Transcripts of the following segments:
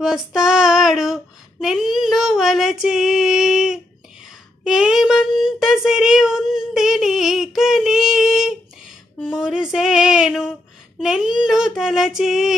వస్తాడు నిన్ను వలచి. ఏమంత సిరి ఉంది నీకని మురిసేను నిన్ను తలచి.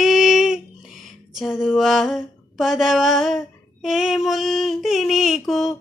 చదువా పదవ ఏముంది నీకు?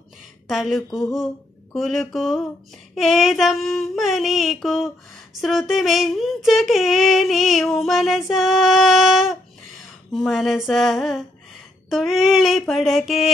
తలుకు కులుకు ఏదమ్మ నీకు? శృతి మించకే నీవు మనసా. మనసా తుళ్ళి పడకే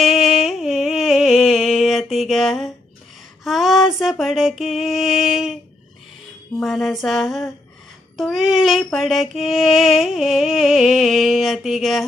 అతిగా ఆశపడకే మనసా తుళ్ళి పడకే అతిగా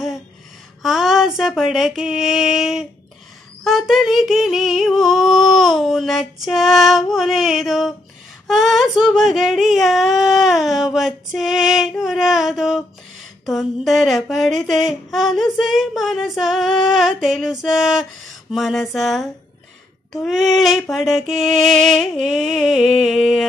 ఆశపడకే అతనికి నీవు నచ్చావో లేదో ఆ శుభగడియా తొందరపడితే అలసే మనసా తెలుసా? మనసా తుళ్ళి పడకే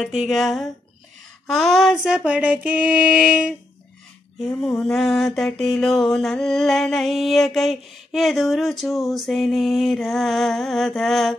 అతిగా ఆశపడకే యమునా తటిలో నల్లనయ్యకై ఎదురు చూసెనే రాధా.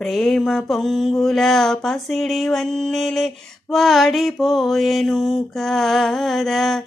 ప్రేమ పొంగుల పసిడి వన్నెలే వాడిపోయెను కాదా?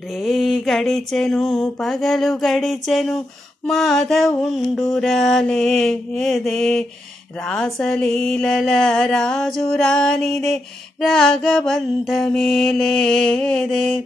రే గడిచెను పగలు గడిచెను మాధవుండురాలేదే. రాసలీలల రాజు రానిదే రాగబంధమే లేదే.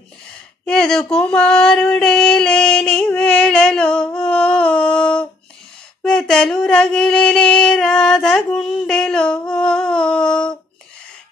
ఎదు కుమారుడే లేని వేళలో వెతలు రగిలినే రాధ గుండెలో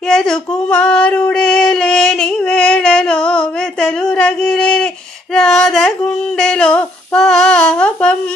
ఎదు కుమారుడే లేని వేళలో వెతలు రగిలిని రాధ గుండెలో పాపం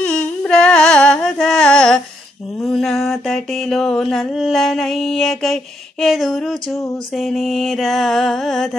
రాధ. మునా తటిలో నల్లనయ్యకై ఎదురు చూసెనే రాధ.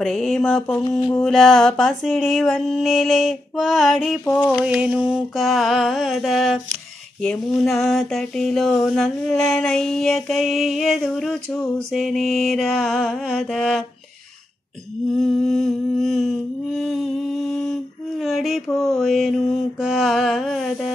ప్రేమ పొంగుల పసిడి వన్నెలే వాడిపోయెను కాదా. యమునా తటిలో నల్లనయ్యకై ఎదురు చూసెనే రాధా నడిపోయేను కాదా.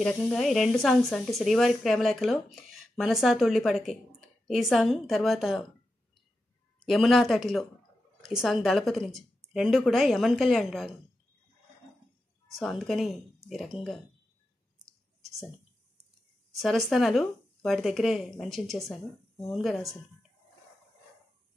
ఈ రకంగా ఈ రెండు సాంగ్స్ అంటే శ్రీవారికి ప్రేమలేఖలో మనసా తొళ్ళి పడకే. ఈ సాంగ్ తర్వాత యమునా తటిలో ఈ సాంగ్ దళపతి నుంచి. రెండు కూడా యమన్ కళ్యాణ్ రాగం. సో అందుకని ఈ రకంగా సరే స్వరస్థానాలు వాటి దగ్గరే మెన్షన్ చేశాను. ఓన్గా రాశాను.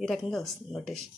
ఈ రకంగా వస్తుంది నోటేషన్.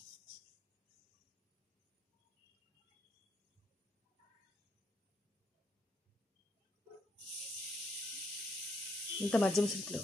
ఇంత మధ్యమ స్థితిలో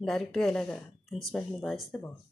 డైరెక్ట్గా ఇలాగా ఇన్స్ట్రుమెంట్ని వాయిస్తే బాగుంది